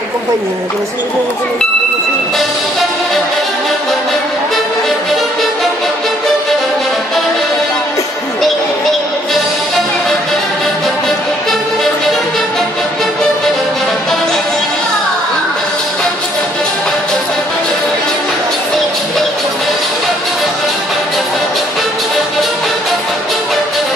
一共你们给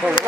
どう。ぞ